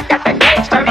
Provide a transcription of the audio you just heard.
I got the gangster.